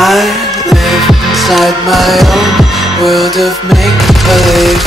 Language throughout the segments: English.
inside my own world of make-believe.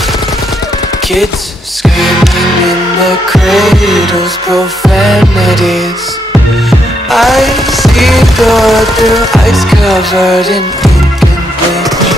Kids screaming in the cradles, profanities. I see world through eyes covered in ink and bleach.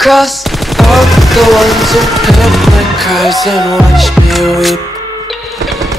Cross out the ones who heard my cries and watched me weep.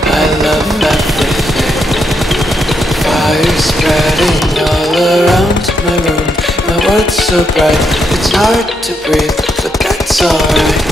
I love everything. Fire spreading all around so bright, it's hard to breathe But that's alright.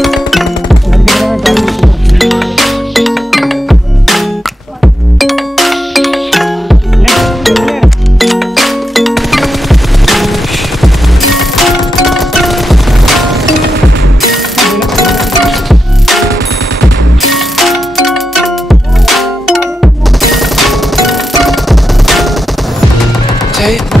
Take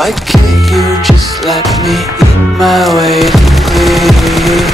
Why can't you just let me eat my weight in glee?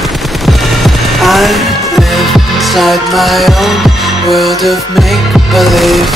I live inside my own world of make-believe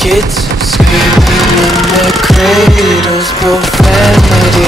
Kids screaming in their cradles, profanities